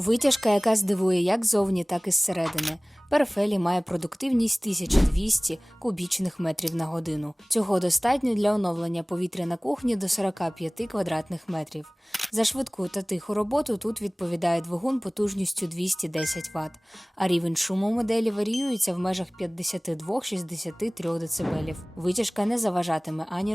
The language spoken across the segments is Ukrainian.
Витяжка, яка здивує як ззовні, так і зсередини. Перфелі має продуктивність 1200 кубічних метрів на годину. Цього достатньо для оновлення повітря на кухні до 45 квадратних метрів. За швидку та тиху роботу тут відповідає двигун потужністю 210 Вт, а рівень шуму моделі варіюється в межах 52-63 дБ. Витяжка не заважатиме ані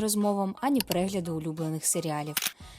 розмовам, ані перегляду улюблених серіалів.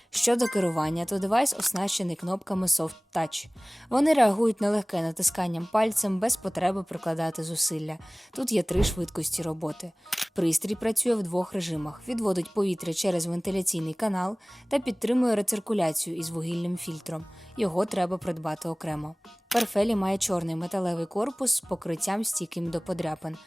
Щодо керування, то девайс оснащений кнопками Soft Touch. Вони реагують на легке натисканням пальцем без потреби прикладати зусилля. Тут є три швидкості роботи. Пристрій працює в двох режимах: відводить повітря через вентиляційний канал та підтримує рециркуляцію із вугільним фільтром. Його треба придбати окремо. Перфелі має чорний металевий корпус з покриттям стійким до подряпин.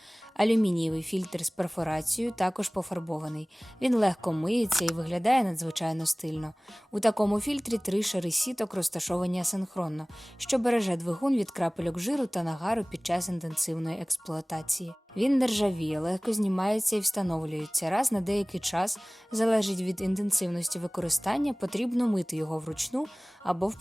Алюмінієвий фільтр з перфорацією також пофарбований. Він легко миється і виглядає надзвичайно стильно. У такому фільтрі три шари сіток розташовані асинхронно, що береже двигун від крапельок жиру та нагару під час інтенсивної експлуатації. Він не ржавіє, легко знімається і встановлюється. Раз на деякий час залежить від інтенсивності використання, потрібно мити його вручну або в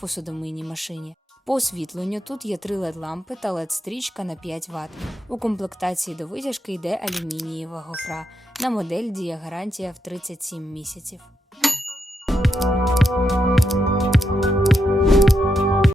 посудомийній машині. По освітленню тут є три LED-лампи та LED-стрічка на 5 Вт. У комплектації до витяжки йде алюмінієва гофра. На модель діє гарантія в 37 місяців.